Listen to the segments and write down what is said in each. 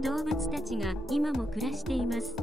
動物たちが今も暮らしています。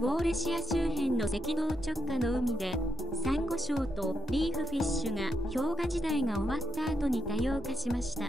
ゴーレシア周辺の赤道直下の海で、サンゴ礁とリーフフィッシュが氷河時代が終わった後に多様化しました。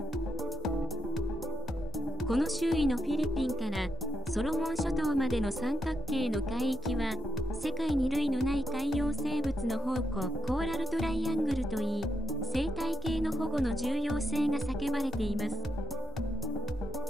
この周囲のフィリピンからソロモン諸島までの三角形の海域は、世界に類のない海洋生物の宝庫コーラルトライアングルといい、生態系の保護の重要性が叫ばれています。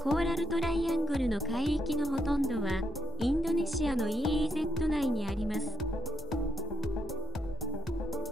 コーラルトライアングルの海域のほとんどは、インドネシアの EEZ 内にあります。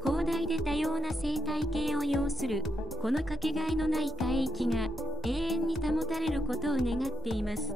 広大で多様な生態系を要する、このかけがえのない海域が永遠に保たれることを願っています。